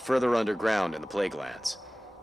further underground in the plague lands.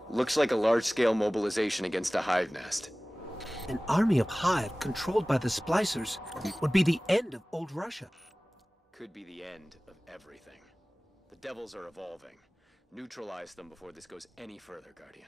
Looks like a large-scale mobilization against a hive nest. An army of Hive controlled by the Splicers would be the end of old Russia. Could be the end of everything. The Devils are evolving. Neutralize them before this goes any further, Guardian.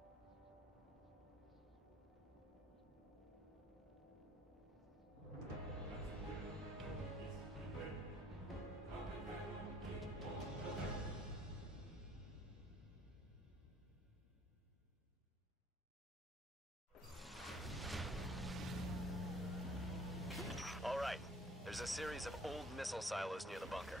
There's a series of old missile silos near the bunker.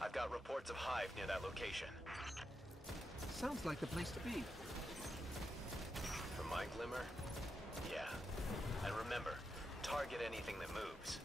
I've got reports of Hive near that location. Sounds like the place to be. From my glimmer? Yeah. And remember, target anything that moves.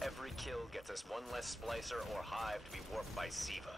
Every kill gets us one less splicer or hive to be warped by Siva.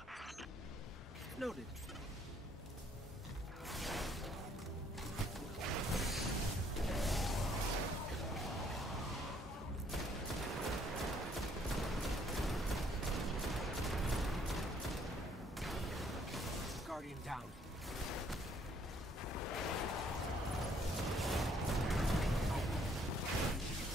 Noted.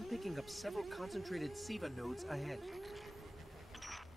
I'm picking up several concentrated SIVA nodes ahead.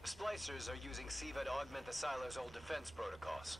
Splicers are using Siva to augment the silo's old defense protocols.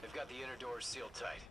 They've got the inner doors sealed tight.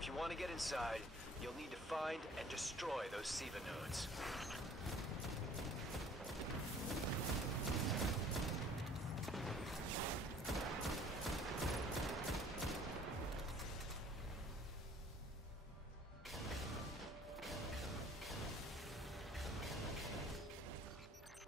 If you want to get inside, you'll need to find and destroy those Siva nodes.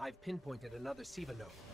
I've pinpointed another SIVA node.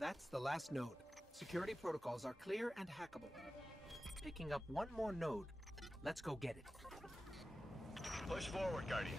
That's the last node. Security protocols are clear and hackable. Picking up one more node. Let's go get it. Push forward, Guardian.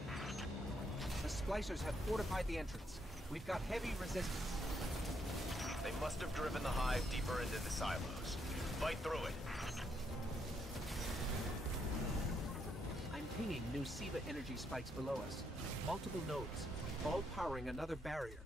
The splicers have fortified the entrance. We've got heavy resistance. They must have driven the hive deeper into the silos. Fight through it. I'm pinging new SIVA energy spikes below us. Multiple nodes, all powering another barrier.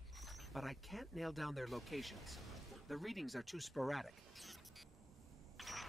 But I can't nail down their locations. The readings are too sporadic.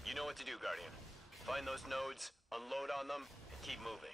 You know what to do, Guardian. Find those nodes, unload on them, and keep moving.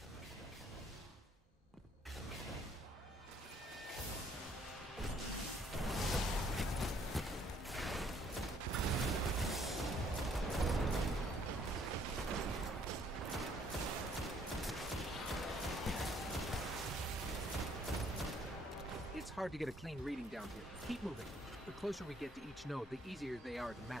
It's hard to get a clean reading down here. Keep moving. The closer we get to each node, the easier they are to match.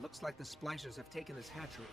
Looks like the splicers have taken this hatchery.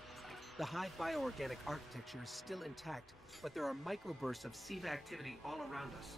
The hive bioorganic architecture is still intact, but there are microbursts of SIVA activity all around us.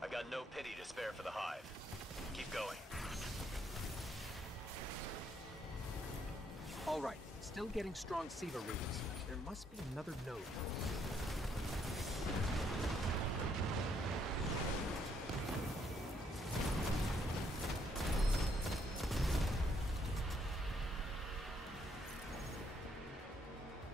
I've got no pity to spare for the hive. Keep going. All right, still getting strong SIVA readings. There must be another node.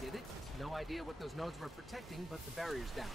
Did it. No idea what those nodes were protecting, but the barrier's down.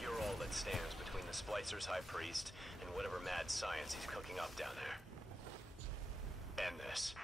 You're all that stands between the Splicers High Priest and whatever mad science he's cooking up down there. End this.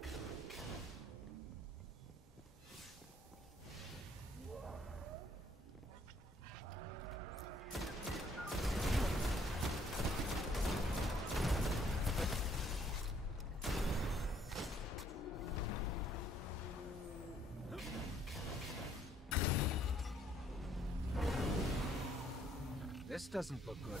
This doesn't look good.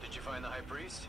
Did you find the High Priest?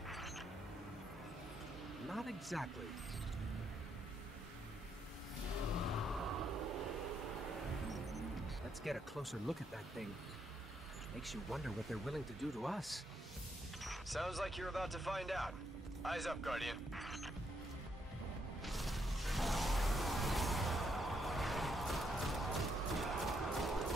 Not exactly. Let's get a closer look at that thing. Makes you wonder what they're willing to do to us. Sounds like you're about to find out. Eyes up, Guardian.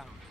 Guardian down.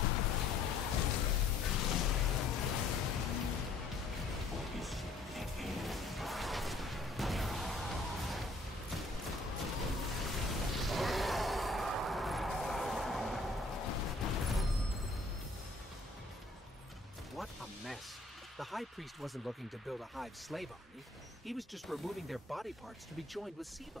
Mess. The High Priest wasn't looking to build a Hive slave army. He was just removing their body parts to be joined with Siva.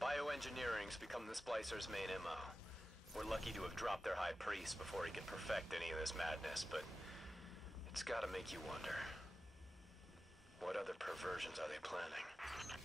Bioengineering's become the Splicers' main MO. We're lucky to have dropped their High Priest before he could perfect any of this madness, but it's gotta make you wonder. What other perversions are they planning?